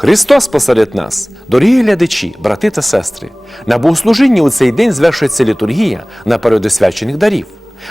Христос посеред нас, дорогі глядачі, брати та сестри, на богослужінні у цей день звершується літургія наперед свячених дарів.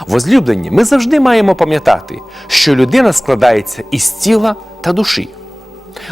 Возлюблені, ми завжди маємо пам'ятати, що людина складається із тіла та душі.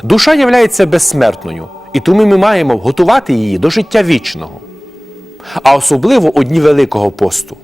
Душа являється безсмертною, і тому ми маємо готувати її до життя вічного, а особливо у дні Великого посту.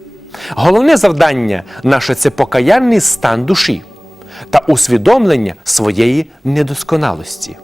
Головне завдання наше це покаянний стан душі та усвідомлення своєї недосконалості.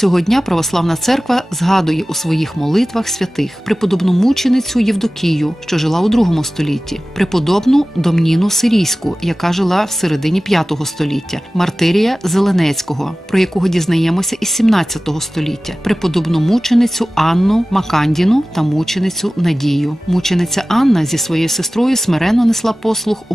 Цього дня православна церква згадує у своїх молитвах святих преподобну мученицю Євдокію, що жила у другому столітті, преподобну Домніну Сирійську, яка жила в середині V століття, Мартирія Зеленецького, про якого дізнаємося із 17 століття, преподобну мученицю Анну Макандіну та мученицю Надію. Мучениця Анна зі своєю сестрою смиренно несла послуг у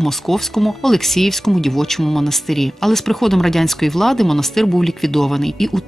Московському Олексіївському дівочому монастирі. Але з приходом радянської влади монастир був ліквідований, і у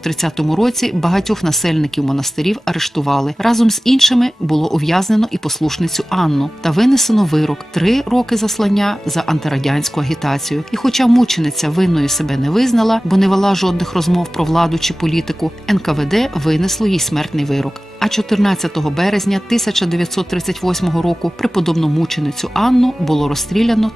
1930 році багатьох насельників монастирів арештували. Разом з іншими було ув'язнено і послушницю Анну та винесено вирок три роки заслання за антирадянську агітацію. І, хоча мучениця винною себе не визнала, бо не вела жодних розмов про владу чи політику, НКВД винесло їй смертний вирок. А 14 березня 1938 року преподобну мученицю Анну було розстріляно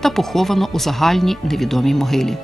та поховано у загальній невідомій могилі.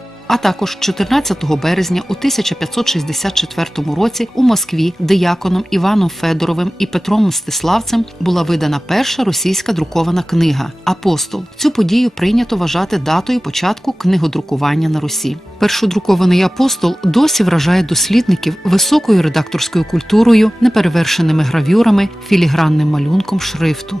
А також 14 березня у 1564 році у Москві дияконом Іваном Федоровим і Петром Мстиславцем була видана перша російська друкована книга Апостол. Цю подію прийнято вважати датою початку книгодрукування на Русі. Першодрукований апостол досі вражає дослідників високою редакторською культурою, неперевершеними гравюрами, філігранним малюнком шрифту.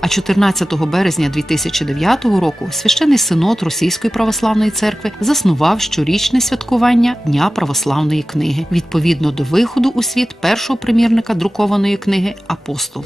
А 14 березня 2009 року священний синод Російської православної церкви заснував щорічне святкування Дня православної книги відповідно до виходу у світ першого примірника друкованої книги Апостол.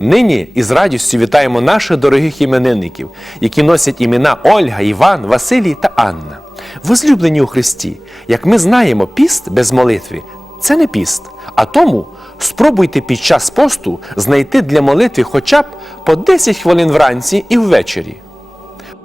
Нині із радістю вітаємо наших дорогих іменинників, які носять імена Ольга, Іван, Василій та Анна. Возлюблені у Христі, як ми знаємо, піст без молитви це не піст. А тому спробуйте під час посту знайти для молитви хоча б по 10 хвилин вранці і ввечері.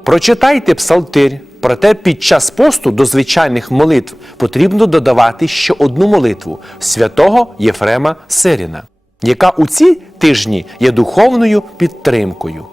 Прочитайте псалтир, проте під час посту до звичайних молитв потрібно додавати ще одну молитву святого Єфрема Сиріна, яка у ці тижні є духовною підтримкою.